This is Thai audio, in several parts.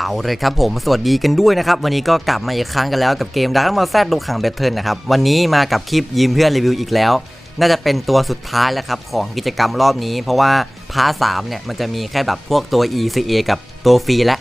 เอาเลยครับผมสวัสดีกันด้วยนะครับ วันนี้ก็กลับมาอีกครั้งกันแล้วกับเกมดักมาแซดดูขังเบทเทิลนะครับ วันนี้มากับคลิปยืมเพื่อนรีวิวอีกแล้ว น่าจะเป็นตัวสุดท้ายแล้วครับ ของกิจกรรมรอบนี้ เพราะว่าพาร์ทสามเนี่ยมันจะมีแค่แบบพวกตัว ECA กับตัวฟรีและ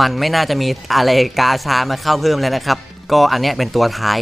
มันไม่น่าจะมีอะไรกาชามาเข้าเพิ่มแล้วนะครับ ก็อันเนี้ยเป็นตัวท้าย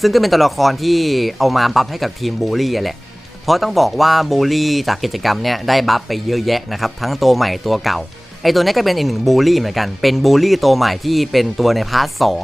ซึ่งก็เป็นตัวละครที่เอามาบัฟให้กับทีมโบลี่แหละเพราะต้องบอกว่าโบลลี่จากกิจกรรมเนี่ยได้บัฟไปเยอะแยะนะครับทั้งตัวใหม่ตัวเก่า ไอตัวนี้ก็เป็นอีกหนึ่งบูลลี่เหมือนกัน เป็นบูลลี่ตัวใหม่ที่เป็นตัวในพาร์ทสอง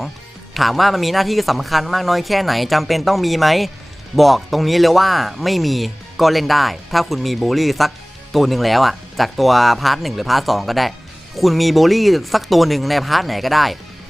ถามว่ามันมีหน้าที่สำคัญมากน้อยแค่ไหนจำเป็นต้องมีไหม บอกตรงนี้เลยว่าไม่มีก็เล่นได้ ถ้าคุณมีบูลลี่สักตัวหนึ่งแล้วอะจากตัวพาร์ทหนึ่งหรือพาร์ทสองก็ได้ คุณมีบูลลี่สักตัวหนึ่งในพาร์ทไหนก็ได้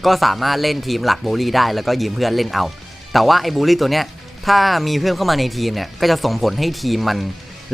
ก็สามารถเล่นทีมหลักบูลลี่ได้แล้วก็ยืมเพื่อนเล่นเอา แต่ว่าไอ้บูลลี่ตัวเนี้ยถ้ามีเพื่อนเข้ามาในทีมเนี่ยก็จะส่งผลให้ทีมมัน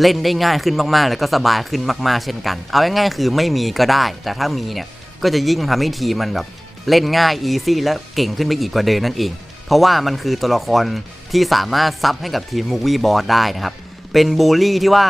เล่นได้ง่ายขึ้นมากๆ แล้วก็สบายขึ้นมากๆ เช่นกัน เอาง่ายๆคือไม่มีก็ได้ แต่ถ้ามีเนี่ยก็จะยิ่งทำให้ทีมมันแบบเล่นง่ายอีซี่และเก่งขึ้นไปอีกกว่าเดิมนั่นเอง เพราะว่ามันคือตัวละครที่สามารถซับให้กับทีมมูวี่บอสได้นะครับ เป็นบูลลี่ที่ว่า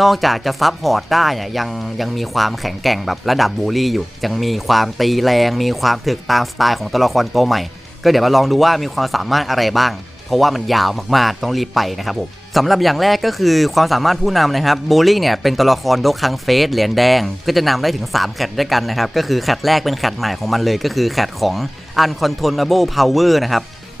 นอกจากจะซับพอร์ตได้เนี่ยยังยังมีความแข็งแกร่งแบบระดับบูลลี่อยู่ ยังมีความตีแรง มีความถึกตามสไตล์ของตัวละครตัวใหม่ ก็เดี๋ยวมาลองดูว่ามีความสามารถอะไรบ้าง เพราะว่ามันยาวมากๆ ต้องรีบไปนะครับผม สำหรับอย่างแรกก็คือความสามารถผู้นำนะครับโบลี่เนี่ยเป็นตัวละครโดคังเฟสเหรียญแดง ก็จะนำได้ถึง 3 แคตด้วยกันนะครับ ก็คือแคตแรกเป็นแคตใหม่ของมันเลยก็คือแคตของ uncontrollable power นะครับ เ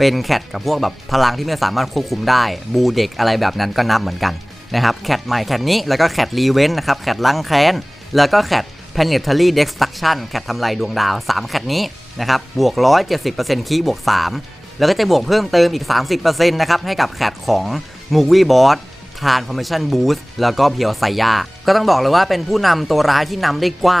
ป็นแคตกับพวกแบบพลังที่ไม่สามารถควบคุมได้บูเด็กอะไรแบบนั้นก็นับเหมือนกันนะครับแคตใหม่แคตนี้แล้วก็แคตรีเวนนะครับแคตลังแค้นแล้วก็แคต planetary destruction แคตทำลายดวงดาว 3 แคตนี้นะครับบวก 170%คีย์บวก 3 แล้วก็จะบวกเพิ่มเติมอีก 30%นะครับให้กับแคตของ Movie Boss Transformation Boost แล้วก็เพียวไซยาก็ต้องบอกเลยว่าเป็นผู้นำตัวร้ายที่นำได้กว้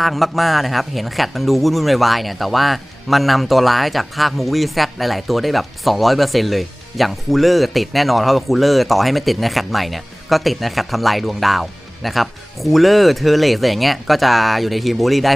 างมากๆนะครับ เห็นแคตมันดูวุ่นวุ่นวายๆเนี่ย แต่ว่ามันนำตัวร้ายจากภาค Movie Z หลาย ๆ ตัวได้แบบ 200%เลย อย่างคูลเลอร์ติดแน่นอนเพราะว่าคูลเลอร์ต่อให้ไม่ติดในแคตใหม่เนี่ย ก็ติดในแคตทำลายดวงดาวนะครับคูลเลอร์เทอร์เลสอะไรอย่างเงี้ยก็จะอยู่ในทีมบูลลี่ได้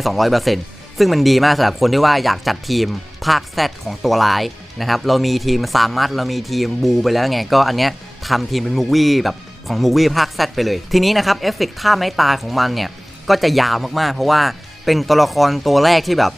200%ซึ่งมันดีมากสำหรับคนที่ว่าอยากจัดทีมภาค Z ของตัวร้ายนะครับเรามีทีมซามัตเรามีทีมบูไปแล้วไงก็อันเนี้ย ทำทีมเป็นมูวี่แบบของมูวี่ภาค Z ไปเลย ทีนี้นะครับเอฟเฟกท่าไม้ตายของมันเนี่ยก็จะยาวมากๆ เพราะว่าเป็นตัวละครตัวแรกที่แบบ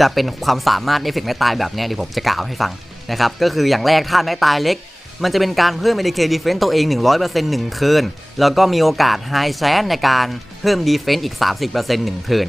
จะเป็นความสามารถเอฟเฟกต์ไม้ตายแบบเนี้ยเดี๋ยวผมจะกล่าวให้ฟังนะครับก็คืออย่างแรกท่าไม้ตายเล็ก มันจะเป็นการเพิ่ม ADK Defense ตัวเอง 100% 1เทิร์นแล้วก็มีโอกาส High Chance ในการเพิ่ม Defense อีก 30% 1เทิร์น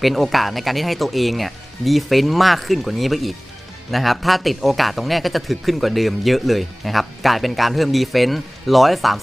เป็นโอกาสในการที่ให้ตัวเองเนี่ย Defense มากขึ้นกว่านี้ไปอีก นะครับ ถ้าติดโอกาสตรงนี้ก็จะถึกขึ้นกว่าเดิมเยอะเลยนะครับ กลายเป็นการเพิ่ม Defense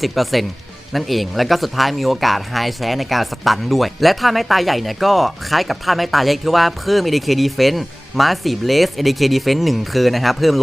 130%นั่นเอง แล้วก็สุดท้ายมีโอกาส High Chance ในการสตันด้วย และท่าไม้ตายใหญ่เนี่ยก็คล้ายกับท่าไม้ตายเล็กที่ว่าเพิ่ม ADK Defense Massive Raise ADK Defense 1เทิร์นนะครับ เพิ่ม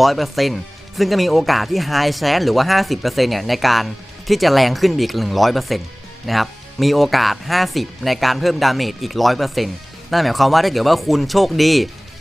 100%ซึ่งก็มีโอกาสที่ High Chance หรือว่า 50%เนี่ยในการที่จะแรงขึ้นอีก 100%นะครับ มีโอกาส 50 ในการเพิ่มดาเมจอีก 100%นั่นหมายความว่าถ้าเกิดว่าคุณโชคดี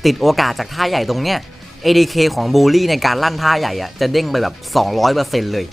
ติดโอกาสจากท่าใหญ่ตรงเนี้ย ADK ของบูลลี่ในการลั่นท่าใหญ่อะจะเด้งไปแบบ 200%เลย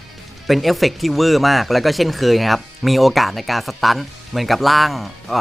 เป็นเอฟเฟกต์ที่เวอร์มาก แล้วก็เช่นเคยนะครับ มีโอกาสในการสตันเหมือนกับล่าง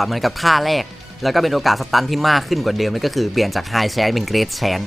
เหมือนกับท่าแรก แล้วก็เป็นโอกาสสตันที่มากขึ้นกว่าเดิมนั่นก็คือเปลี่ยนจากไฮแชนเป็นเกรดแชน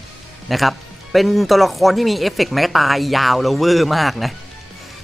นะครับ เป็นตัวละครที่มีเอฟเฟกต์แม้ตายยาวแล้วเวอร์มากนะ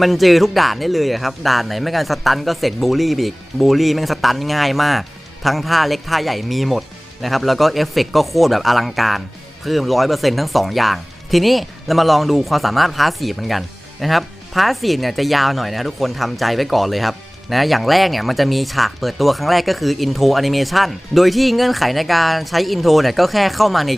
มันเจอทุกด่านได้เลยอะครับ ด่านไหนไม่การสตันก็เสร็จบูลลี่ไปอีก บูลลี่แม่งสตันง่ายมาก ทั้งท่าเล็กท่าใหญ่มีหมดนะครับ แล้วก็เอฟเฟกต์ก็โคตรแบบอลังการ พิ่ม 100%ทั้ง 2 อย่าง ทีนี้เรามาลองดูความสามารถพาสซีฟเหมือนกันนะครับพาสซีฟเนี่ยจะยาวหน่อยนะทุกคนทำใจไว้ก่อนเลยครับนะอย่างแรกเนี่ยมันจะมีฉากเปิดตัวครั้งแรกก็คือ intro animation โดยที่เงื่อนไขในการใช้ intro เนี่ยก็แค่เข้ามาใน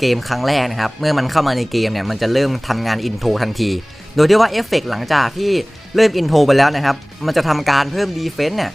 เกมครั้งแรกนะครับเมื่อมันเข้ามาในเกมเนี่ยมันจะเริ่มทำงาน intro ทันที โดยที่ว่าเอฟเฟกต์หลังจากที่เริ่ม intro ไปแล้วนะครับมันจะทำการเพิ่ม defense เนี่ย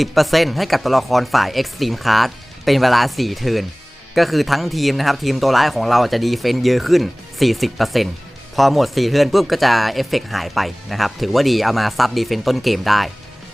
40%ให้กับตัวละครฝ่าย extreme card เป็นเวลา 4 เทิร์น ก็คือทั้งทีมนะครับ ทีมตัวร้ายของเราจะดีเฟนต์เยอะขึ้น 40%พอหมด 4 เทิร์นปุ๊บก็จะเอฟเฟกหายไปนะครับ ถือว่าดีเอามาซับดีเฟนต์ต้นเกมได้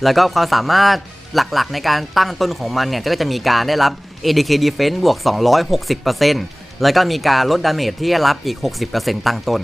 แล้วก็ความสามารถหลักๆ ในการตั้งต้นของมันเนี่ย ก็จะมีการได้รับ ADK Defense บวก 260%แล้วก็มีการลดดาเมจที่ได้รับอีก 60%ตั้งต้น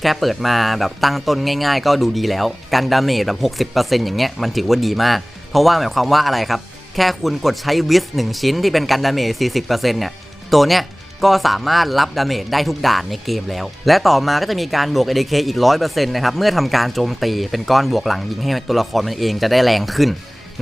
แค่เปิดมาแบบตั้งต้นง่ายๆ ก็ดูดีแล้ว การดาเมจแบบ 60%อย่างเงี้ยมันถือว่าดีมาก เพราะว่าหมายความว่าอะไรครับ แค่คุณกดใช้วิส1ชิ้นที่เป็นการดาเมจ 40%เนี่ย ตัวเนี้ยก็สามารถรับดาเมจได้ทุกด่านในเกมแล้ว และต่อมาก็จะมีการบวก ADK อีก 100%นะครับ เมื่อทำการโจมตีเป็นก้อนบวกหลังยิงให้ตัวละครมันเองจะได้แรงขึ้น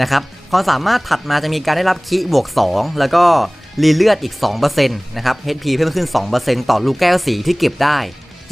นะครับ ความสามารถถัดมาจะมีการได้รับคิบวก 2 แล้วก็รีเลือดอีก 2%นะครับ HP เพิ่มขึ้น 2%ต่อลูกแก้วสีที่เก็บได้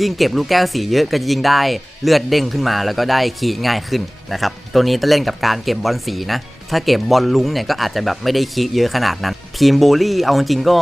ยิ่งเก็บลูกแก้วสีเยอะก็จะยิ่งได้เลือดเด้งขึ้นมาแล้วก็ได้คีง่ายขึ้นนะครับ ตัวนี้ต้องเล่นกับการเก็บบอลสีนะ ถ้าเก็บบอลลุ้งเนี่ยก็อาจจะแบบไม่ได้คีเยอะขนาดนั้น ทีมโบลี่เอาจริงก็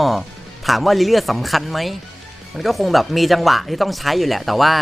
ถามว่ารีเลือดสำคัญไหม มันก็คงแบบมีจังหวะที่ต้องใช้อยู่แหละ แต่ว่า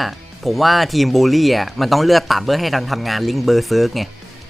ผมว่าทีมบูลลี่อะมันต้องเลือดต่ำเพื่อให้ทันทำงานลิงเบอร์เซิร์กไง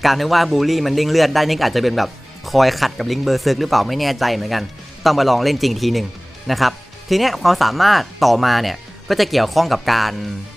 การที่ว่าบูลลี่มันเด้งเลือดได้นี่อาจจะเป็นแบบคอยขัดกับลิงเบอร์เซิร์กหรือเปล่าไม่แน่ใจเหมือนกัน ต้องมาลองเล่นจริงทีหนึ่งนะครับ ทีเนี้ยความสามารถต่อมาเนี่ยก็จะเกี่ยวข้องกับการ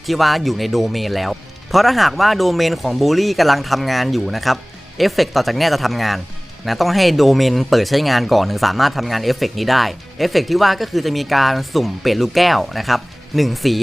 ที่ว่าอยู่ในโดเมนแล้ว เพราะถ้าหากว่าโดเมนของบูลลี่กำลังทำงานอยู่นะครับ เอฟเฟกต่อจากเนี้ยจะทำงาน นะต้องให้โดเมนเปิดใช้งานก่อนถึงสามารถทำงานเอฟเฟกนี้ได้เอฟเฟกที่ว่าก็คือจะมีการสุ่มเปลี่ยนลูกแก้วนะครับหนึ่งสี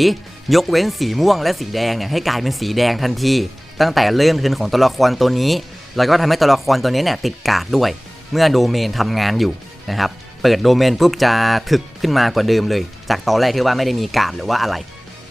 ยกเว้นสีม่วงและสีแดงเนี่ยให้กลายเป็นสีแดงทันที ตั้งแต่เริ่มเทินของตัวละครตัวนี้ แล้วก็ทำให้ตัวละครตัวนี้เนี่ยติดการ์ดด้วย เมื่อโดเมนทำงานอยู่นะครับเปิดโดเมนปุ๊บจะถึกขึ้นมากว่าเดิมเลย จากตอนแรกที่ว่าไม่ได้มีการ์ดหรือว่าอะไร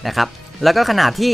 นะครับแล้วก็ขนาดที่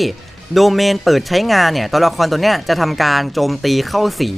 โดเมนเปิดใช้งานเนี่ยตัวละครตัวเนี้ยจะทำการโจมตีเข้าสี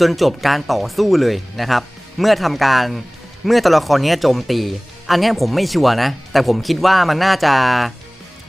จนจบการต่อสู้เลยนะครับ เมื่อทำการเมื่อตัวละครนี้โจมตี อันนี้ผมไม่ชัวร์นะ แต่ผมคิดว่ามันน่าจะ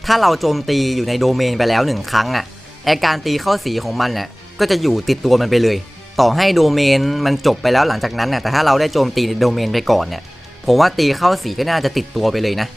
ถ้าเราโจมตีอยู่ในโดเมนไปแล้วหนึ่งครั้งอะ่ะไอการตีเข้าสีของมันน่ะก็จะอยู่ติดตัวมันไปเลย ต่อให้โดเมนมันจบไปแล้วหลังจากนั้นน่ะแต่ถ้าเราได้โจมตีในโดเมนไปก่อนเนี่ยผมว่าตีเข้าสีก็น่าจะติดตัวไปเลยนะ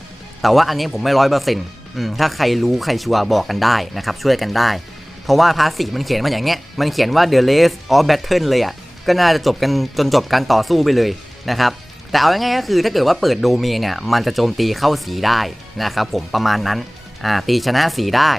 แต่ว่าอันนี้ผมไม่ร้อยเปอร์เซ็นต์ถ้าใครรู้ใครชัวร์บอกกันได้นะครับ ช่วยกันได้ เพราะว่าพาสซีฟมันเขียนมาอย่างเงี้ย มันเขียนว่า the race of battle เลยอะ่ะ ก็น่าจะจบกันจนจบการต่อสู้ไปเลยนะครับ แต่เอาง่ายๆก็คือถ้าเกิดว่าเปิดโดเมนเนี่ย มันจะโจมตีเข้าสีได้นะครับผมประมาณนั้น อ่า ตีชนะสีได้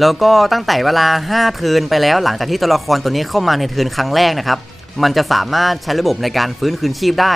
แล้วก็ตั้งแต่เวลา 5 เทินไปแล้วหลังจากที่ตัวละครตัวนี้เข้ามาในเทินครั้งแรกนะครับ มันจะสามารถใช้ระบบในการฟื้นคืนชีพได้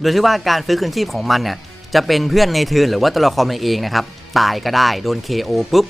โดยที่ว่าการฟื้นคืนชีพของมันเนี่ยจะเป็นเพื่อนในเทินหรือว่าตัวละครมันเองนะครับ ตายก็ได้ โดน KO ปุ๊บ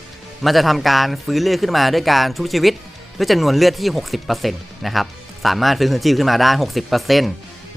มันจะทำการฟื้นเลือดขึ้นมาด้วยการชุบชีวิต ด้วยจำนวนเลือดที่ 60%นะครับสามารถฟื้นคืนชีพขึ้นมาได้ 60%น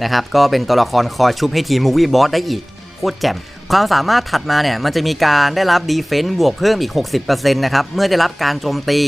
ะครับก็เป็นตัวละครคอยชุบให้ทีมมูวี่บอสได้อีกโคตรแจ่มความสามารถถัดมาเนี่ยมันจะมีการได้รับดีเฟนซ์บวกเพิ่มอีก 60%นะครับเมื่อได้รับการโจมตี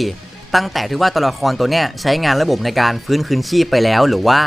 ตั้งแต่ที่ว่าตัวละครตัวเนี้ยใช้งานระบบในการฟื้นคืนชีพไปแล้ว หรือว่า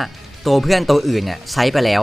ตัวเพื่อนตัวอื่นเนี่ยใช้ไปแล้ว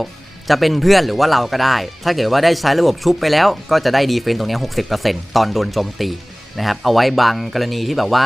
จะเป็นเพื่อนหรือว่าเราก็ได้ ถ้าเกิดว่าได้ใช้ระบบชุบไปแล้ว ก็จะได้ดีเฟนซ์ตรงนี้ 60%ตอนโดนโจมตี นะครับเอาไว้บางกรณีที่แบบว่า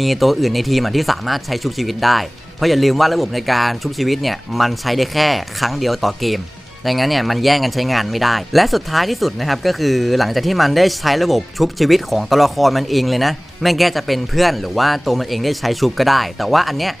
มีตัวอื่นในทีมที่สามารถใช้ชุบชีวิตได้ เพราะอย่าลืมว่าระบบในการชุบชีวิตเนี่ยมันใช้ได้แค่ครั้งเดียวต่อเกมดังนั้นเนี่ยมันแย่งกันใช้งานไม่ได้ และสุดท้ายที่สุดนะครับก็คือหลังจากที่มันได้ใช้ระบบชุบชีวิตของตัวละครมันเองเลยนะแม่แค่จะเป็นเพื่อนหรือว่าตัวมันเองได้ใช้ชุบก็ได้ แต่ว่าอันเนี้ย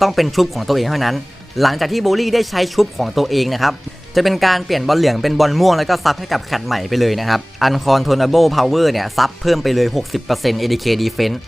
ต้องเป็นชุบของตัวเองเท่านั้น หลังจากที่โบลี่ได้ใช้ชุบของตัวเองนะครับ จะเป็นการเปลี่ยนบอลเหลืองเป็นบอลม่วงแล้วก็ซับให้กับแคทใหม่ไปเลยนะครับ Uncontrollable Power เนี่ยซับเพิ่มไปเลย 60% ADK Defense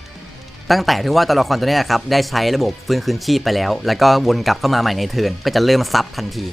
ตั้งแต่ที่ว่าตัวละครตัวนี้ยครับได้ใช้ระบบฟื้นคืนชีพไปแล้ว แล้วก็วนกลับเข้ามาใหม่ในเทิร์นก็จะเริ่มซับทันที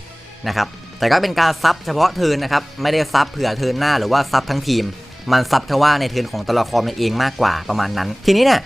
นะครับแต่ก็เป็นการซับเฉพาะเทิร์นนะครับไม่ได้ซับเผื่อเทิร์นหน้าหรือว่าซับทั้งทีม มันซับแค่ว่าในเทิร์นของตัวละครมันเองมากกว่าประมาณนั้น ทีนี้เนี่ย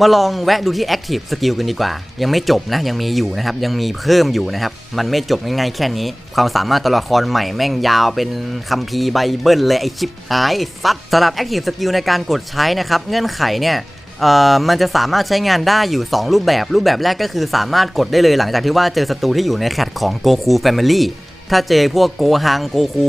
มาลองแวะดูที่ Active Skill กันดีกว่า ยังไม่จบนะ ยังมีอยู่นะครับ ยังมีเพิ่มอยู่นะครับ มันไม่จบง่ายๆแค่นี้ ความสามารถตัวละครใหม่แม่งยาวเป็นคัมภีร์ไบเบิลเลยไอชิปหายซัดสำหรับ Active Skill ในการกดใช้นะครับ เงื่อนไขเนี่ยเอ่อมันจะสามารถใช้งานได้อยู่ 2 รูปแบบ รูปแบบแรกก็คือสามารถกดได้เลยหลังจากที่ว่าเจอศัตรูที่อยู่ในแคทของ Goku Family ถ้าเจอพวกโกฮังโกคู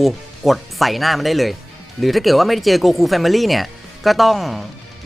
กดใส่หน้ามันได้เลย หรือถ้าเกิดว่าไม่ได้เจอ Goku Family เนี่ยก็ต้อง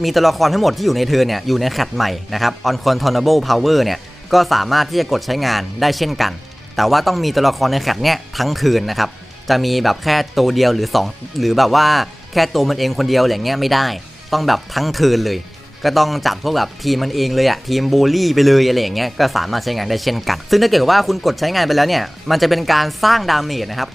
มีตัวละครทั้งหมดที่อยู่ในเทิร์นเนี่ยอยู่ในแคตใหม่นะครับ Uncontrollable Power เนี่ยก็สามารถที่จะกดใช้งานได้เช่นกัน แต่ว่าต้องมีตัวละครในแคตเนี่ยทั้งเทิร์นนะครับ จะมีแบบแค่ตัวเดียวหรือ 2 หรือแบบว่าแค่ตัวมันเองคนเดียวอย่างเงี้ยไม่ได้ ต้องแบบทั้งเทิร์นเลย ก็ต้องจัดพวกแบบทีมมันเองเลยอะทีมโบลี่ไปเลยอะไรอย่างเงี้ยก็สามารถใช้งานได้เช่นกัน ซึ่งถ้าเกิดว่าคุณกดใช้งานไปแล้วเนี่ยมันจะเป็นการสร้างดาเมจนะครับ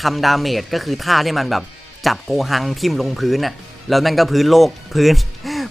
ทำดาเมจก็คือท่าที่มันแบบจับโกหังทิ่มลงพื้นอะแล้วแม่งก็พื้นโลกพื้น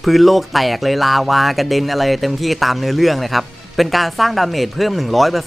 พื้นโลกแตกเลยลาวากระเด็นอะไรเต็มที่ตามเนื้อเรื่องนะครับ เป็นการสร้างดาเมจเพิ่ม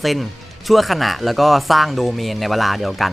100%ชั่วขณะแล้วก็สร้างโดเมนในเวลาเดียวกัน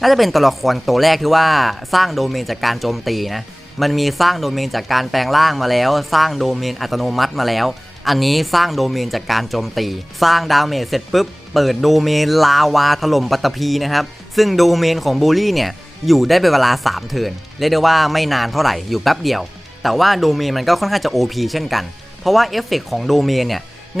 น่าจะเป็นตัวละครตัวแรกที่ว่าสร้างโดเมนจากการโจมตีนะ มันมีสร้างโดเมนจากการแปลงร่างมาแล้ว สร้างโดเมนอัตโนมัติมาแล้ว อันนี้สร้างโดเมนจากการโจมตี สร้างดาเมจเสร็จปุ๊บ เปิดโดเมนลาวาถล่มปัตตภีนะครับ ซึ่งโดเมนของบูลลี่เนี่ยอยู่ได้เป็นเวลา 3 เทิร์นเรียกได้ว่าไม่นานเท่าไหร่อยู่แป๊บเดียว แต่ว่าโดเมนมันก็ค่อนข้างจะ OP เช่นกัน เพราะว่าเอฟเฟกของโดเมนเนี่ย ใ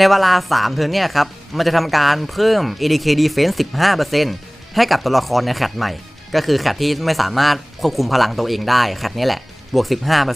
นเวลา 3 เทิร์นเนี่ยครับ มันจะทำการเพิ่ม ADK Defense 15%ให้กับตัวละครในแคตใหม่ ก็คือแคทที่ไม่สามารถควบคุมพลังตัวเองได้แคทนี้แหละบวก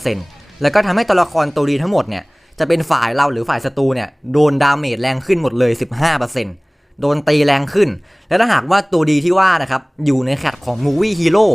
15%แล้วก็ทำให้ตัวละครตัวดีทั้งหมดเนี่ยจะเป็นฝ่ายเราหรือฝ่ายศัตรูเนี่ยโดนดาเมจแรงขึ้นหมดเลย 15%โดนตีแรงขึ้น แล้วถ้าหากว่าตัวดีที่ว่านะครับ อยู่ในแคทของ Movie Hero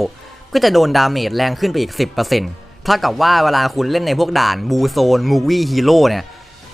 ก็จะโดนดาเมจแรงขึ้นไปอีก 10% ถ้ากับว่าเวลาคุณเล่นในพวกด่านบูโซน Movie Hero เนี่ย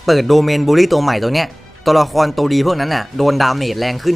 เปิดโดเมนบูลลี่ตัวใหม่ตัวเนี้ย ตัวละครตัวดีพวกนั้นน่ะโดนดาเมจแรงขึ้น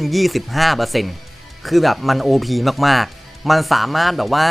25%คือแบบมัน OP มากๆ มันสามารถแบบว่า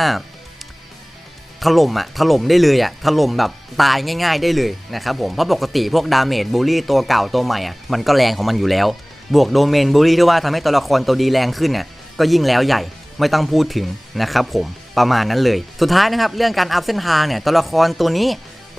ถล่มอะถล่มได้เลยอะถล่มแบบตายง่าย ๆ ได้เลยนะครับผม เพราะปกติพวกดาเมจบูลลี่ตัวเก่าตัวใหม่อะมันก็แรงของมันอยู่แล้ว บวกโดเมนบูลลี่ที่ว่าทำให้ตัวละครตัวดีแรงขึ้นน่ะก็ยิ่งแล้วใหญ่ไม่ต้องพูดถึงนะครับผม ประมาณนั้นเลย สุดท้ายนะครับเรื่องการอัพเส้นทางเนี่ยตัวละครตัวนี้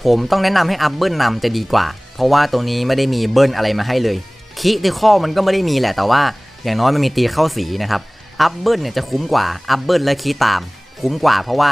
ผมต้องแนะนำให้อัพเบิลนำจะดีกว่า เพราะว่าตัวนี้ไม่ได้มีเบิลอะไรมาให้เลยคิที่ข้อมันก็ไม่ได้มีแหละแต่ว่า อย่างน้อยมันมีตีเข้าสีนะครับอัพเบิลเนี่ยจะคุ้มกว่าอัพเบิลและคีตาม คุ้มกว่าเพราะว่า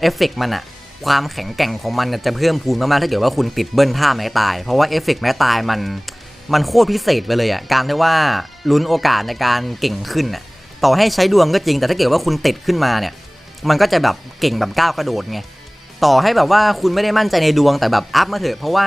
เอฟเฟกมันอะความแข็งแกร่งของมันจะเพิ่มพูนมากๆถ้าเกิดว่าคุณติดเบิลท่าไม้ตาย เพราะว่าเอฟเฟกไม้ตายมันมันโคตรพิเศษไปเลยอะการที่ว่าลุ้นโอกาสในการเก่งขึ้นอะต่อให้ใช้ดวงก็จริงแต่ถ้าเกิดว่าคุณติดขึ้นมาเนี่ย มันก็จะแบบเก่งแบบก้าวกระโดดไง ต่อให้แบบว่าคุณไม่ได้มั่นใจในดวงแต่แบบอัพมาเถอะ เพราะว่า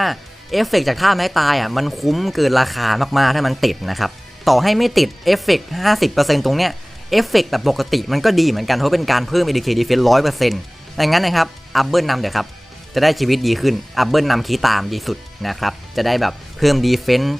เอฟเฟกต์จากท่าไม้ตายอะมันคุ้มเกินราคามากๆ ถ้ามันติดนะครับ ต่อให้ไม่ติดเอฟเฟกต์50%ตรงเนี้ยเอฟเฟกต์แบบปกติมันก็ดีเหมือนกัน เพราะเป็นการเพิ่ม ADK Defense 100%ดังนั้นนะครับอัพเบิลนำเดี๋ยวครับ จะได้ชีวิตดีขึ้นอัพเบิลนำคีตามดีสุดนะครับ จะได้แบบเพิ่มดีเฟนส์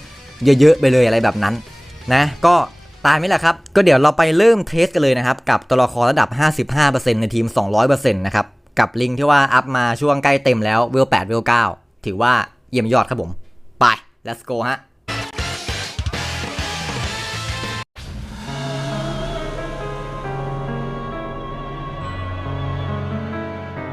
เยอะๆไปเลยอะไรแบบนั้นนะ ก็ ตายไหมล่ะครับ ก็เดี๋ยวเราไปเริ่มเทสกันเลยนะครับ กับตัวละครระดับ 55%ในทีม 200%นะครับ กับลิงที่ว่าอัพมาช่วงใกล้เต็มแล้วเวล8เวล9ถือว่าเยี่ยมยอดครับผม ไป let's go ฮะ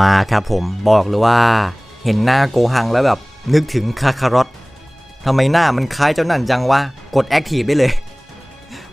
มาครับผมบอกเลยว่าเห็นหน้าโกหังแล้วแบบนึกถึงคาคารอตทำไมหน้ามันคล้ายเจ้านั่นจังวะกดแอคทีฟได้เลย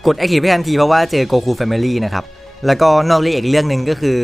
กดแอคทีฟให้ทันทีเพราะว่าเจอโกคูแฟมิลี่นะครับ แล้วก็นอกเรื่องอีกเรื่องหนึ่งก็คือ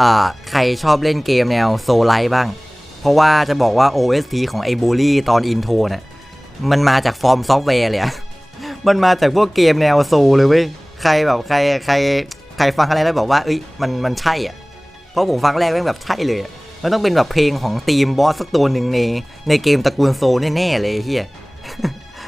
อใครชอบเล่นเกมแนวโซลไลท์บ้าง เพราะว่าจะบอกว่า OST ของไอ้บูลี่ตอนอินโทรน่ะมันมาจากฟอร์มซอฟต์แวร์เลยอะมันมาจากพวกเกมแนวโซลเลยเว้ย ใครแบบใครใครใครฟังอะไรแล้วบอกว่าเอ้ยมันมันใช่อะ เพราะผมฟังแรกแม่งแบบใช่เลยมันต้องเป็นแบบเพลงของทีมบอสสักตัวหนึ่งในในเกมตระกูลโซแน่ๆเลยเฮีย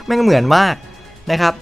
แม่งเหมือนมากนะครับ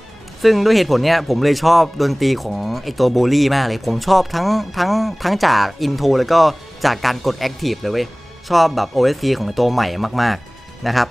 ซึ่งด้วยเหตุผลเนี้ยผมเลยชอบดนตรีของไอตัวโบลี่มากเลย ผมชอบทั้งทั้งทั้งจากอินโทรแล้วก็จากการกดแอคทีฟเลยเว้ย ชอบแบบ OST ของไอตัวใหม่มากๆนะครับ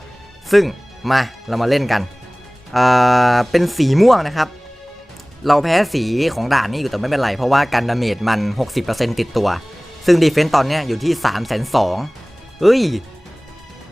ซึ่งมาเรามาเล่นกันอ่าเป็นสีม่วงนะครับ เราแพ้สีของด่านนี้อยู่แต่ไม่เป็นไร เพราะว่าการดาเมจมัน 60%ติดตัว ซึ่งดีเฟนต์ตอนนี้อยู่ที่ 3 2 0 0 0เฮ้ย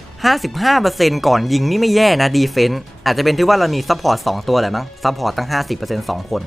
55%ก่อนยิงนี่ไม่แย่นะดีเฟนต์อาจจะเป็นที่ว่าเรามีซัพพอร์ต2ตัวแหละมั้งซัพพอร์ตตั้ง 50% 2 คน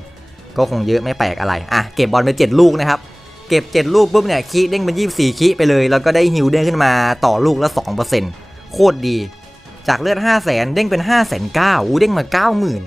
ก็คงเยอะไม่แปลกอะไร อะ เก็บบอลไป 7 ลูกนะครับ เก็บ 7 ลูกปุ๊บเนี่ยคีเด้งเป็น 24คีไปเลย แล้วก็ได้ฮิวเด้งขึ้นมาต่อลูกละ 2%โคตรดี จากเลือด 5 0 0 0 0 0 เด้งเป็น 5 9 0 0 0อู้เด้งมา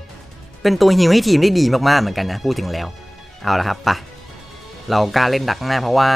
90,000 เป็นตัวฮิวให้ทีมได้ดีมากๆเหมือนกันนะพูดถึงแล้ว เอาละครับไปเรากล้าเล่นดักหน้าเพราะว่า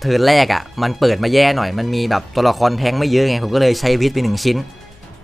เทิร์นแรกอะ่ะมันเปิดมาแย่หน่อยมันมีแบบตัวละครแทงไม่เยอะไงผมก็เลยใช้วิทไปหนึ่งชิ้น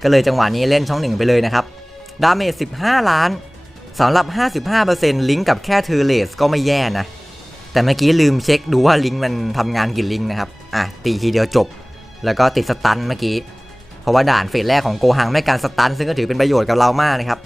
ก็เลยจังหวะนี้เล่นช่องหนึ่งไปเลยนะครับดาเมจ15 ล้านสำหรับ 55%ลิงก์กับแค่เทอร์เลสก็ไม่แย่นะ แต่เมื่อกี้ลืมเช็คดูว่าลิงก์มันทำงานกี่ลิงก์นะครับ อะ ตีทีเดียวจบ แล้วก็ติดสตันเมื่อกี้ เพราะว่าด่านเฟสแรกของโกหังไม่การสตันซึ่งก็ถือเป็นประโยชน์กับเรามากนะครับ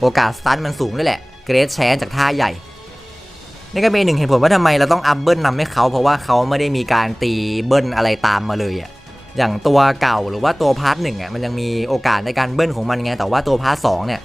โอกาสสตันมันสูงด้วยแหละ เกรดแชนจากท่าใหญ่ นี่ก็เป็นหนึ่งเหตุผลว่าทำไมเราต้องอัพเบิลนำให้เขาเพราะว่าเขาไม่ได้มีการตีเบิลอะไรตามมาเลยอะ่ะอย่างตัวเก่าหรือว่าตัวพาร์ทหนึ่งอะมันยังมีโอกาสในการเบิลของมันไงแต่ว่าตัวพาร์ทสองเนี่ย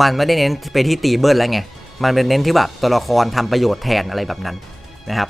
มันไม่ได้เน้นไปที่ตีเบิลแล้วไงมันเป็นเน้นที่แบบตัวละครทำประโยชน์แทนอะไรแบบนั้นนะครับ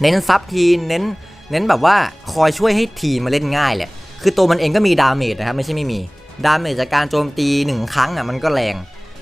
เน้นซับทีเน้นเน้นแบบว่าคอยช่วยให้ทีมมาเล่นง่ายแหละคือตัวมันเองก็มีดาเมจนะครับไม่ใช่ไม่มีดาเมจจากการโจมตีหนึ่งครั้งอะมันก็แรง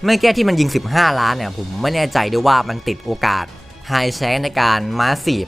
ไม่แก้ที่มันยิง 15 ล้านเนี่ยผมไม่แน่ใจด้วยว่ามันติดโอกาสไฮแชนในการมาสซีฟ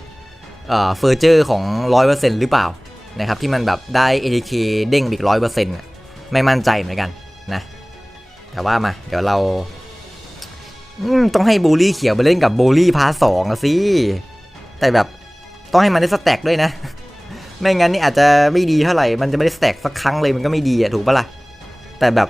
เอ่อเฟอร์เจอร์ของ 100%หรือเปล่านะครับที่มันแบบได้ ATK เด้งอีก100%น่ะไม่มั่นใจเหมือนกันนะ แต่ว่ามา เดี๋ยวเราต้องให้บูลี่เขียวไปเล่นกับบูลี่พาร์ทสองสิ แต่แบบต้องให้มันได้สแต็กด้วยนะ ไม่งั้นนี่อาจจะไม่ดีเท่าไหร่ มันจะไม่ได้สแต็กสักครั้งเลยมันก็ไม่ดีอะถูกปะล่ะ แต่แบบ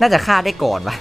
น่าจะฆ่าได้ก่อนวะ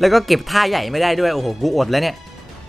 แล้วก็เก็บท่าใหญ่ไม่ได้ด้วยโอ้โหกูอดแล้วเนี่ย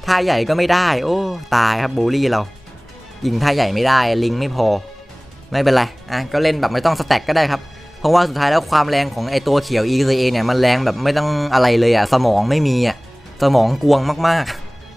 ท่าใหญ่ก็ไม่ได้ โอ้ตายครับบูลลี่เรา ยิงท่าใหญ่ไม่ได้ลิงไม่พอ ไม่เป็นไรอะก็เล่นแบบไม่ต้องสแต็กก็ได้ครับเพราะว่าสุดท้ายแล้วความแรงของไอตัวเขียว ECA เนี่ยมันแรงแบบไม่ต้องอะไรเลยอะสมองไม่มีอะสมองกวงมาก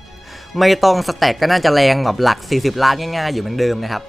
ๆ ไม่ต้องสแต็กก็น่าจะแรงแบบหลัก 40 ล้านง่ายๆ อยู่เหมือนเดิมนะครับ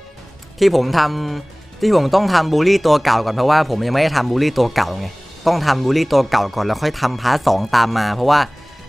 ที่ผมทำที่ผมต้องทำบูลลี่ตัวเก่าก่อนเพราะว่าผมยังไม่ได้ทำบูลลี่ตัวเก่าไง ต้องทำบูลลี่ตัวเก่าก่อนแล้วค่อยทำพาร์ทสองตามมา เพราะว่า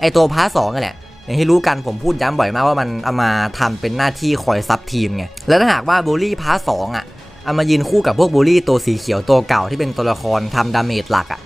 ไอตัวพาร์ทสองนั่นแหละอย่างที่รู้กันผมพูดย้ำบ่อยมากว่ามันเอามาทำเป็นหน้าที่คอยซับทีมไงแล้วถ้าหากว่าบูลลี่พาร์ทสองอะเอามายืนคู่กับพวกบูลลี่ตัวสีเขียวตัวเก่าที่เป็นตัวละครทำดาเมจหลักอะ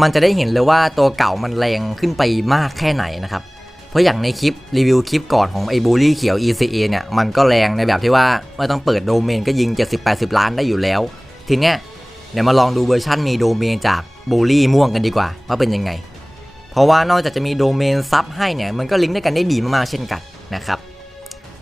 มันจะได้เห็นเลยว่าตัวเก่ามันแรงขึ้นไปมากแค่ไหนนะครับเพราะอย่างในคลิปรีวิวคลิปก่อนของไอ้บูลลี่เขียว ECA เนี่ยมันก็แรงในแบบที่ว่าไม่ต้องเปิดโดเมนก็ยิง 70-80 ล้านได้อยู่แล้ว ทีเนี้ยเดี๋ยวมาลองดูเวอร์ชันมีโดเมนจาก บูลลี่ม่วงกันดีกว่า ว่าเป็นยังไง เพราะว่านอกจากจะมีโดเมนซับให้เนี่ย มันก็ลิงก์ด้วยกันได้ดีมากๆเช่นกันนะครับ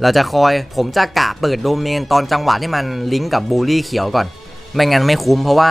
เราจะคอยผมจะกะเปิดโดเมนตอนจังหวะที่มันลิงก์กับบูลลี่เขียวก่อน ไม่งั้นไม่คุ้มเพราะว่า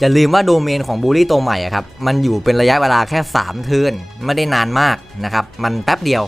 อย่าลืมว่าโดเมนของบูลลี่ตัวใหม่อะครับ มันอยู่เป็นระยะเวลาแค่ 3 เทิร์นไม่ได้นานมากนะครับ มันแป๊บเดียว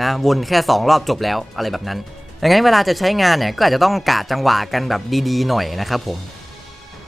นะวนแค่ 2 รอบจบแล้วอะไรแบบนั้นดังนั้นเวลาจะใช้งานเนี่ยก็อาจจะต้องกะจังหวะกันแบบดีๆหน่อยนะครับผม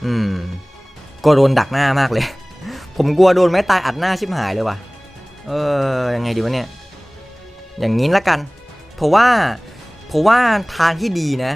อืมกลัวโดนดักหน้ามากเลย ผมกลัวโดนไม้ตายอัดหน้าชิบหายเลยว่ะ เออ ยังไงดีวะเนี่ย อย่างนี้ละกัน เพราะว่าผมว่าทางที่ดีนะ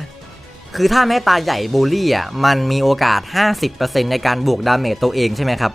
คือถ้าแม้ตาใหญ่โบลลี่อะ มันมีโอกาส 50%ในการบวกดาเมจตัวเองใช่ไหมครับ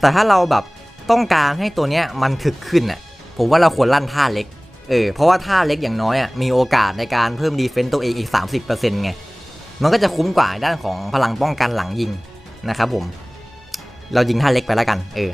แต่ถ้าเราแบบต้องการให้ตัวเนี้ยมันถึกขึ้นอะ ผมว่าเราควรลั่นท่าเล็ก เออ เพราะว่าท่าเล็กอย่างน้อยอะ มีโอกาสในการเพิ่มดีเฟนต์ตัวเองอีก 30%ไง มันก็จะคุ้มกว่าด้านของพลังป้องกันหลังยิงนะครับผม เรายิงท่าเล็กไปแล้วกัน เออ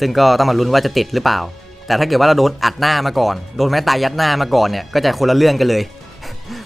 ซึ่งก็ต้องมาลุ้นว่าจะติดหรือเปล่า แต่ถ้าเกิดว่าเราโดนอัดหน้ามาก่อน โดนแม้ตายยัดหน้ามาก่อนเนี่ย ก็จะคนละเรื่องกันเลย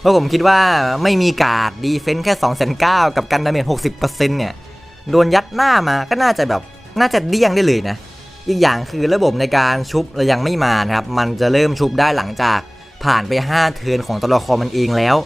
เพราะผมคิดว่าไม่มีการ์ดดีเฟนส์แค่2 9 0 0 0กับกันดาเมจ60%เนี่ย โดนยัดหน้ามาก็น่าจะแบบ น่าจะเดี้ยงได้เลยนะ อีกอย่างคือระบบในการชุบเรายังไม่มานะครับ มันจะเริ่มชุบได้หลังจากผ่านไป 5 เทิร์นของตัวละครมันเองแล้ว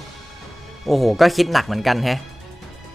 โอ้โห ก็คิดหนักเหมือนกันแฮะ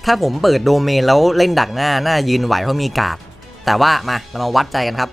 ถ้าผมเปิดโดเมนแล้วเล่นดักหน้าหน่ายืนไหวเพราะมีกาดแต่ว่ามาเรามาวัดใจกันครับ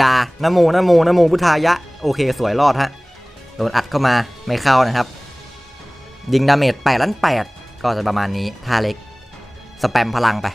ยานโมนโมนโมพุทธายะ โอเคสวยรอดฮะโดนอัดเข้ามาไม่เข้านะครับ ยิงดาเมจ8ล้าน8 ก็จะประมาณนี้ท่าเล็ก สแปมพลังไป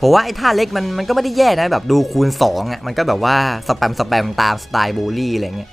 ผมว่าไอ้ท่าเล็กมันมันก็ไม่ได้แย่นะแบบดูคูณ2อะมันก็แบบว่าสแปมสแปมตามสไตล์บูลลี่อะไรเงี้ย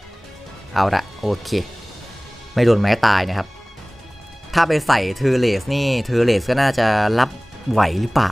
เอาละโอเค ไม่โดนไม้ตายนะครับ ถ้าไปใส่เทอร์เลสนี่เทอร์เลสก็น่าจะรับไหวหรือเปล่า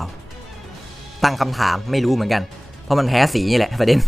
ตั้งคำถามไม่รู้เหมือนกัน เพราะมันแพ้สีนี่แหละประเด็น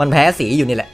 มันแพ้สีอยู่นี่แหละ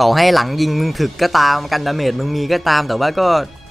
ต่อให้หลังยิงมึงถึกก็ตามกันดาเมจมึงมีก็ตาม แต่ว่าก็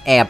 แอบ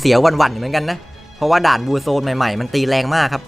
เสียวๆวันๆอยู่เหมือนกันนะ เพราะว่าด่านบูโซนใหม่ๆ มันตีแรงมากครับ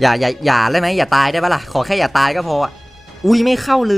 อย่าอย่าอย่าได้ไหมอย่าตายได้ปะล่ะ ขอแค่อย่าตายก็พออุ้ยไม่เข้าเล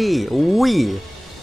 ย อุ้ย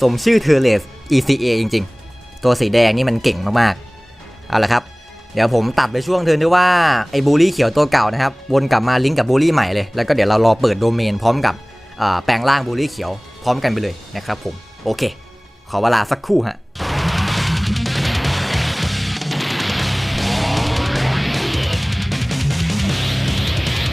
สมชื่อเทอร์เลส ECA จริง ๆ ตัวสีแดงนี่มันเก่งมากๆ เอาละครับ เดี๋ยวผมตัดไปช่วงเทิร์นที่ว่าไอ้บูลลี่เขียวตัวเก่านะครับ วนกลับมาลิงก์กับบูลลี่ใหม่เลย แล้วก็เดี๋ยวเรารอเปิดโดเมนพร้อมกับแปลงร่างบูลลี่เขียวพร้อมกันไปเลยนะครับผม โอเค ขอเวลาสักครู่ฮะ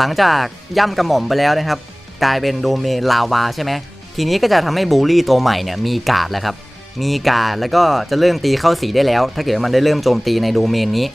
หลังจากย่ำกระหม่อมไปแล้วนะครับ กลายเป็นโดเมนลาวาใช่ไหมทีนี้ก็จะทำให้บูลลี่ตัวใหม่เนี่ยมีกาดแล้วครับ มีกาดแล้วก็จะเริ่มตีเข้าสีได้แล้ว ถ้าเกิดมันได้เริ่มโจมตีในโดเมนนี้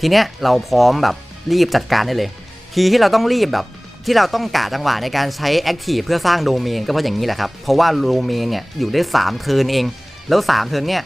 ทีเนี้ยเราพร้อมแบบรีบจัดการได้เลย ทีที่เราต้องรีบแบบที่เราต้องกะจังหวะในการใช้แอคทีฟเพื่อสร้างโดเมนก็เพราะอย่างนี้แหละครับ เพราะว่าโดเมนเนี่ยอยู่ได้ 3 เทิร์นเอง แล้ว 3 เทิร์นเนี่ย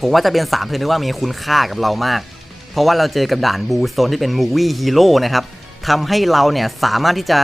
ผมว่าจะเป็น 3 เทิร์นที่ว่ามีคุณค่ากับเรามาก เพราะว่าเราเจอกับด่านบูโซนที่เป็นมูวี่ฮีโร่นะครับ ทำให้เราเนี่ยสามารถที่จะ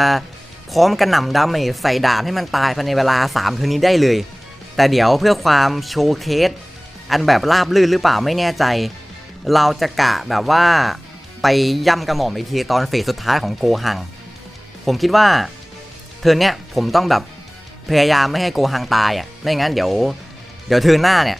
พร้อมกระหน่ำดาเมจใส่ด่านให้มันตายภายในเวลา3เทิร์นนี้ได้เลย แต่เดี๋ยวเพื่อความโชว์เคส อันแบบราบลื่นหรือเปล่าไม่แน่ใจ เราจะกะแบบว่าไปย่ำกระหม่อมอีกทีตอนเฟสสุดท้ายของโกหัง ผมคิดว่าเทินเนี้ยผมต้องแบบพยายามไม่ให้โกหังตายอะ ไม่งั้นเดี๋ยว เดี๋ยวเทิร์นหน้าเนี่ย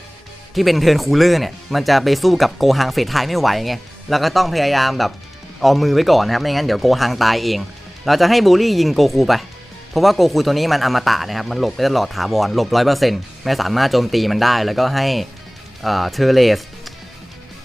ที่เป็นเทิร์นคูลเลอร์เนี่ย มันจะไปสู้กับโกหังเฟสท้ายไม่ไหวไงเราก็ต้องพยายามแบบ เอามือไว้ก่อนนะครับ ไม่งั้นเดี๋ยวโกหังตายเอง เราจะให้บูลลี่ยิงโกคูไป เพราะว่าโกคูตัวนี้มันอมตะนะครับ มันหลบได้ตลอดถาวร หลบร้อยเปอร์เซ็นต์ไม่สามารถโจมตีมันได้ แล้วก็ให้เอ่อเทเลส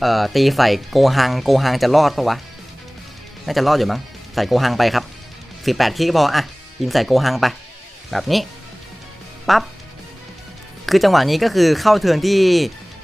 เอ่อตีใส่โกฮัง โกฮังจะรอดปะวะ น่าจะรอดอยู่มั้ง ใส่โกฮังไปครับ18คีก็พออะ ยิงใส่โกฮังไป แบบนี้ ปั๊บ คือจังหวะนี้ก็คือเข้าเทิร์นที่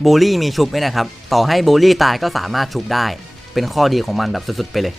โบลี่มีชุบไหมนะครับ ต่อให้โบลี่ตายก็สามารถชุบได้ เป็นข้อดีของมันแบบสุดๆไปเลย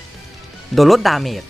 โดนลดดาเมจ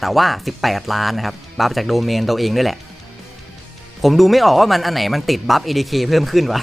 แต่ว่า 18 ล้านนะครับ บัฟจากโดเมนตัวเองด้วยแหละ ผมดูไม่ออกว่ามันอันไหนมันติดบัฟ ADK เพิ่มขึ้นวะ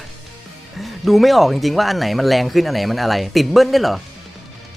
ดูไม่ออกจริงๆว่าอันไหนมันแรงขึ้นอันไหนมันอะไร ติดเบิ้ลได้เหรอ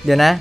เดี๋ยวนะ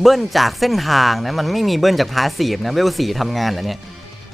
เบิ้ลจากเส้นทางนะ มันไม่มีเบิ้ลจากพาสีฟนะ เวลสี่ทำงานเหรอเนี่ย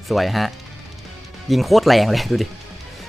สวยฮะ ยิงโคตรแรงเลยดูดิ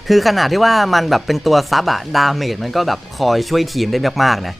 คือขนาดที่ว่ามันแบบเป็นตัวซับอะดาเมจมันก็แบบคอยช่วยทีมได้มากๆนะ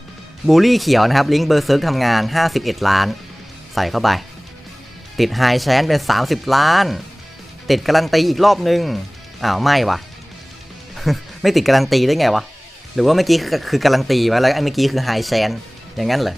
บูลลี่เขียวนะครับ ลิงก์เบอร์เซิร์กทำงาน 51 ล้าน ใส่เข้าไป ติดไฮแชนเป็น 30 ล้าน ติดการันตีอีกรอบนึง อ้าว ไม่วะ ไม่ติดการันตีได้ไงวะ หรือว่าเมื่อกี้คือการันตีไว้แล้วไอ้เมื่อกี้คือไฮแชนอย่างนั้นเหรอ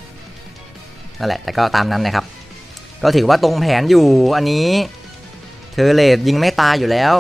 นั่นแหละ แต่ก็ตามนั้นนะครับ ก็ถือว่าตรงแผนอยู่ อันนี้เทอเลดยิงไม่ตายอยู่แล้ว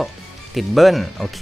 ติดเบิ้ล โอเค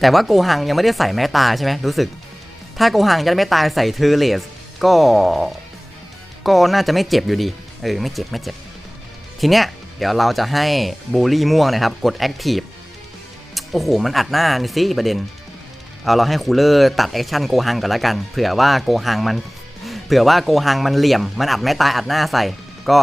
แต่ว่าโกหังยังไม่ได้ใส่แม่ตาใช่ไหมรู้สึก ถ้าโกหังยังไม่ตายใส่เทอร์เลสก็ก็น่าจะไม่เจ็บอยู่ดี เออ ไม่เจ็บไม่เจ็บ ทีเนี้ย เดี๋ยวเราจะให้บูลลี่ม่วงนะครับ กด Active โอ้โห มันอัดหน้านี่สิประเด็น เอาเราให้คูลเลอร์ตัดแอคชั่นโกหังก่อนละกัน เผื่อว่าโกหังมัน เผื่อว่าโกหังมันเหลี่ยม มันอัดแม่ตายอัดหน้าใส่ ก็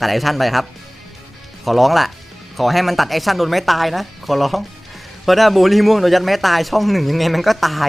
ตัดแอคชั่นไปครับ ขอร้องละขอให้มันตัดแอคชั่นโดนไม่ตายนะ ขอร้อง เพราะถ้าบูลลี่ม่วงโดนยัดไม่ตายช่องหนึ่งยังไงมันก็ตาย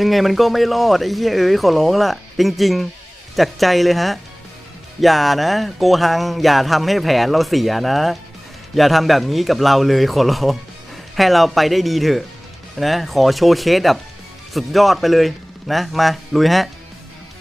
ยังไงมันก็ไม่รอดไอ้เหี้ยเอ้ยขอร้องละจริงๆจากใจเลยฮะ อย่านะ โกหัง อย่าทำให้แผนเราเสียนะ อย่าทำแบบนี้กับเราเลยขอร้อง ให้เราไปได้ดีเถอะนะ ขอโชว์เคสแบบสุดยอดไปเลยนะ มาลุยฮะ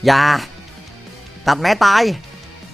อย่า ตัดแม้ตาย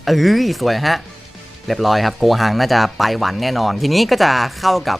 เอ้ยสวยฮะ เรียบร้อยครับ โกหังน่าจะไปหวันแน่นอน ทีนี้ก็จะเข้ากับ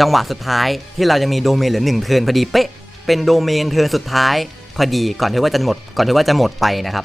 จังหวะสุดท้ายที่เราจะมีโดเมนเหลือหนึ่งเทินพอดีเป๊ะ เป็นโดเมนเทิร์นสุดท้ายพอดีก่อนที่ว่าจะหมดก่อนที่ว่าจะหมดไปนะครับ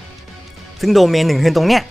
ซึ่งโดเมนหนึ่งเทิร์นตรงเนี้ย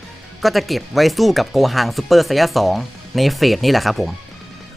ก็จะเก็บไว้สู้กับโกหังซูเปอร์ไซย่าสองในเฟสนี่แหละครับผม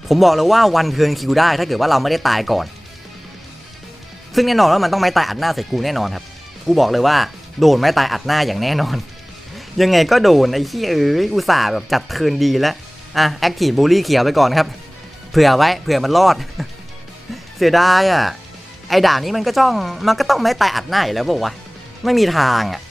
ผมบอกเลยว่าวันเทิร์นคิวได้ถ้าเกิดว่าเราไม่ได้ตายก่อน ซึ่งแน่นอนว่ามันต้องไม้ตายอัดหน้าใส่กูแน่นอนครับ กูบอกเลยว่าโดนไม้ตายอัดหน้าอย่างแน่นอน ยังไงก็โดนไอ้ขี้เอ้ยอุตส่าห์แบบจัดเทิร์นดีแล้วอะแอคทีฟบูลลี่เขียวไปก่อนครับ เผื่อไว้เผื่อมันรอด เสียดายอะ ไอ้ด่านนี้มันก็จ้องมันก็ต้องไม่ตายอัดหน้าอยู่แล้วบอกว่าไม่มีทางอะ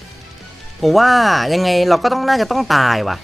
ผมว่ายังไงเราก็ต้องน่าจะต้องตายว่ะ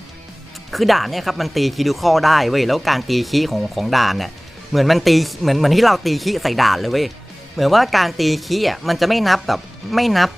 คือด่านเนี่ยครับมันตีคีดูข้อได้เว้ยแล้วการตีคีของของด่านเนี่ยเหมือนมันตีเหมือนเหมือนที่เราตีคีใส่ด่านเลยเว้ยเหมือนว่าการตีคีอะมันจะไม่นับแบบไม่นับ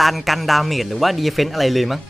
ดันกันดาเมจหรือว่าดีเฟนต์อะไรเลยมั้ง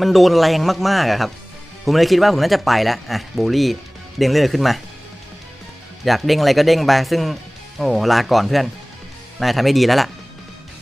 มันโดนแรงมากๆอะครับ ผมเลยคิดว่าผมน่าจะไปแล้วอะโบลี่เด้งเรื่อยขึ้นมา อยากเด้งอะไรก็เด้งไปซึ่งโอ้ลาก่อนเพื่อน นายทำไม่ดีแล้วล่ะ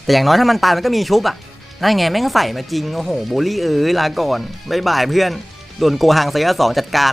แต่อย่างน้อยถ้ามันตายมันก็มีชุบอะนั่นไงแม่งใส่มาจริง โอ้โหโบลี่เอ้ยลาก่อนบายบายเพื่อน โดนโกหังไซย่าสองจัดการ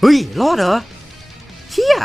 เฮ้ย รอดเหรอ เชี่ย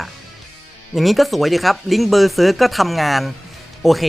อย่างนี้ก็สวยดีครับ ลิงเบอร์เซิร์กก็ทำงาน โอเค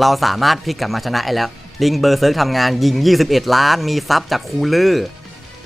เราสามารถพลิกกลับมาชนะได้แล้ว ลิงเบอร์เซิร์กทำงานยิง 21 ล้าน มีซับจากคูลเลอร์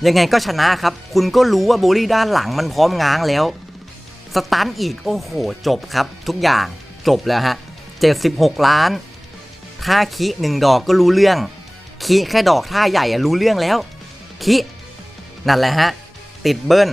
ยังไงก็ชนะครับ คุณก็รู้ว่าโบลี่ด้านหลังมันพร้อมง้างแล้ว สตันอีก โอ้โห จบครับ ทุกอย่าง จบแล้วฮะ 76 ล้าน ถ้าคิหนึ่งดอกก็รู้เรื่อง คิแค่ดอกท่าใหญ่อะรู้เรื่องแล้ว คินั่นแหละฮะ ติดเบิ้ล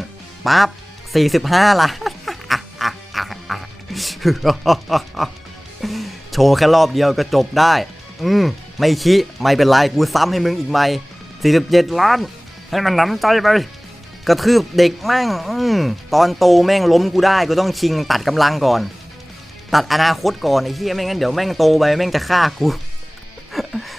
ปั๊บ45 ล้าน โชว์แค่รอบเดียวก็จบได้ อืม ไม่คิไม่เป็นไรกูซ้ำให้มึงอีกไหม47 ล้าน ให้มันหนำใจไปกระทืบเด็กแม่งอมตอนโตแม่งล้มกูได้ กูต้องชิงตัดกำลังก่อน ตัดอนาคตก่อนไอ้เหี้ยไม่งั้นเดี๋ยวแม่งโตไปแม่งจะฆ่ากู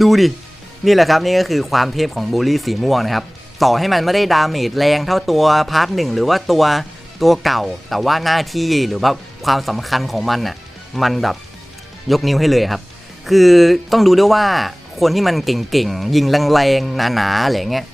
ดูดิ นี่แหละครับนี่ก็คือความเทพของบูลลี่สีม่วงนะครับ ต่อให้มันไม่ได้ดาเมจแรงเท่าตัวพาร์ทหนึ่งหรือว่าตัวตัวเก่า แต่ว่าหน้าที่หรือว่าความสำคัญของมันอะ มันแบบยกนิ้วให้เลยครับ คือต้องดูด้วยว่าคนที่มันเก่งๆ ยิงแรงๆหนาๆอะไรเงี้ย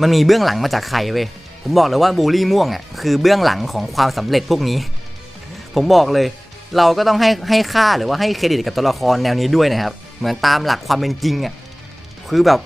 มันมีเบื้องหลังมาจากใครเว้ย ผมบอกเลยว่าบูลลี่ม่วงอะคือเบื้องหลังของความสำเร็จพวกนี้ ผมบอกเลย เราก็ต้องให้ให้ค่าหรือว่าให้เครดิตกับตัวละครแนวนี้ด้วยนะครับ เหมือนตามหลักความเป็นจริงอะคือแบบ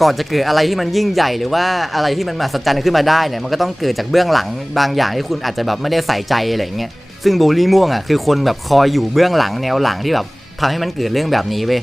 ก่อนจะเกิดอะไรที่มันยิ่งใหญ่หรือว่าอะไรที่มันมหัศจรรย์ขึ้นมาได้เนี่ยมันก็ต้องเกิดจากเบื้องหลังบางอย่างที่คุณอาจจะแบบไม่ได้ใส่ใจอะไรเงี้ยซึ่งบูลลี่ม่วงอะคือคนแบบคอยอยู่เบื้องหลังแนวหลังที่แบบทำให้มันเกิดเรื่องแบบนี้เว้ย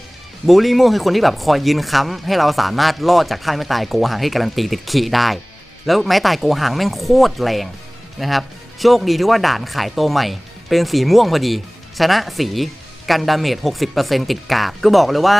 บูลลี่ม่วงคือคนที่แบบคอยยืนค้ำให้เราสามารถรอดจากท่าไม้ตายโกหังให้การันตีติดขีได้ แล้วไม้ตายโกหังแม่งโคตรแรงนะครับโชคดีที่ว่าด่านขายตัวใหม่ เป็นสีม่วงพอดี ชนะสีกันดาเมจ 60%ติดกาบ ก็บอกเลยว่า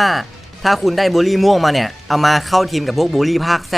ถ้าคุณได้บูลี่ม่วงมาเนี่ย เอามาเข้าทีมกับพวกบูลี่ภาค Z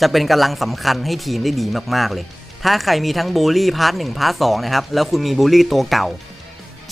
จะเป็นกำลังสำคัญให้ทีมได้ดีมากๆเลย ถ้าใครมีทั้งบูลี่พาร์ทหนึ่งพาร์ทสองนะครับ แล้วคุณมีบูลี่ตัวเก่า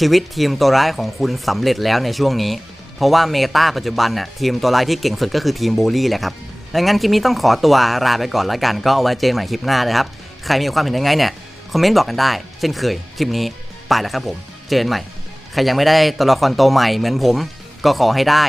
ชีวิตทีมตัวร้ายของคุณสำเร็จแล้วในช่วงนี้ เพราะว่าเมตาปัจจุบันน่ะทีมตัวร้ายที่เก่งสุดก็คือทีมบูลี่แหละครับดังนั้นคลิปนี้ต้องขอตัวลาไปก่อนแล้วกัน ก็เอาไว้เจอกันใหม่คลิปหน้านะครับ ใครมีความเห็นยังไงเนี่ย คอมเมนต์บอกกันได้ เช่นเคย คลิปนี้ ไปแล้วครับผม เจอกันใหม่ ใครยังไม่ได้ตัวละครตัวใหม่เหมือนผม ก็ขอให้ได้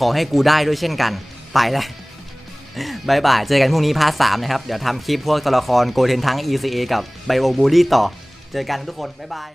ขอให้กูได้ด้วยเช่นกัน ไปแล้วบายบาย เจอกันพรุ่งนี้พาร์ทสามนะครับ เดี๋ยวทำคลิปพวกตัวละครโกเทนทั้ง ECA กับไบโอบูดี้ต่อ เจอกันทุกคน บ๊ายบาย